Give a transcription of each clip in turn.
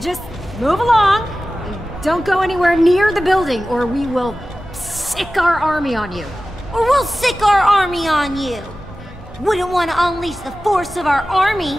Just move along. Don't go anywhere near the building, or we will sick our army on you. Or we'll sick our army on you. Wouldn't want to unleash the force of our army.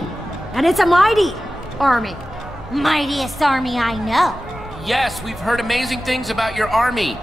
And it's a mighty army. Mightiest army I know. Yes, we've heard amazing things about your army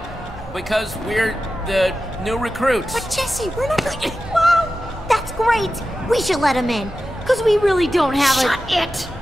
because we're the new recruits. But Jesse, we're not going to. Well, that's great. We should let him in. Because we really don't have Shut it!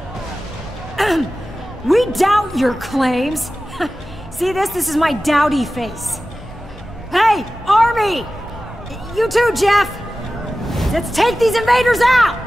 We doubt your claims. See this? This is my dowdy face. Hey, army! You too, Jeff! Let's take these invaders out!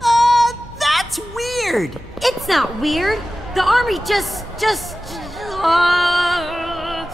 Uh, that's weird. It's not weird. The army just. just. Uh,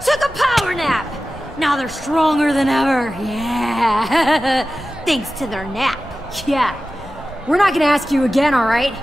took a power nap. Now they're stronger than ever. Yeah. Thanks to their nap. Yeah. We're not gonna ask you again, alright?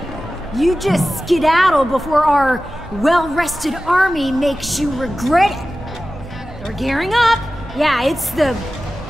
You just skedaddle before our well rested army makes you regret it. They're gearing up. Yeah, it's the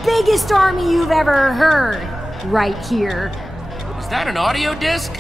biggest army you've ever heard. Right here. Is that an audio disc?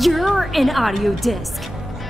You're an audio disc.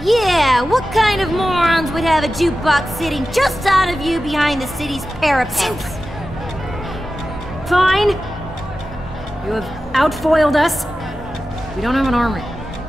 Yeah, what kind of morons would have a jukebox sitting just out of view behind the city's parapets? Fine. You have outfoiled us. We don't have an army.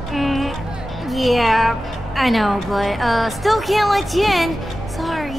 Mm, yeah, I know, but uh, still can't let you in. Sorry.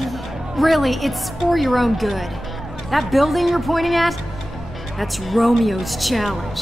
Really, it's for your own good. That building you're pointing at? That's Romeo's challenge.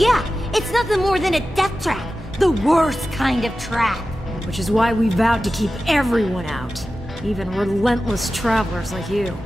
Yeah, it's nothing more than a death trap. The worst kind of trap. Which is why we vowed to keep everyone out, even relentless travelers like you.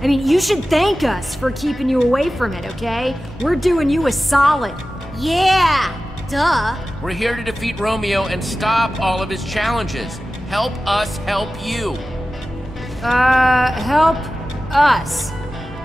I mean, you should thank us for keeping you away from it, okay? We're doing you a solid. Yeah, duh. We're here to defeat Romeo and stop all of his challenges. Help us help you. Uh, help us.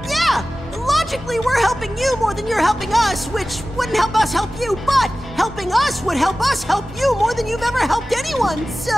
Yeah, logically, we're helping you more than you're helping us, which wouldn't help us help you, but helping us would help us help you more than you've ever helped anyone, so.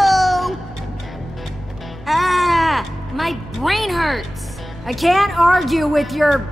Ah, my brain hurts. I can't argue with your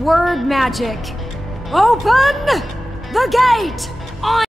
word magic. Open the gate!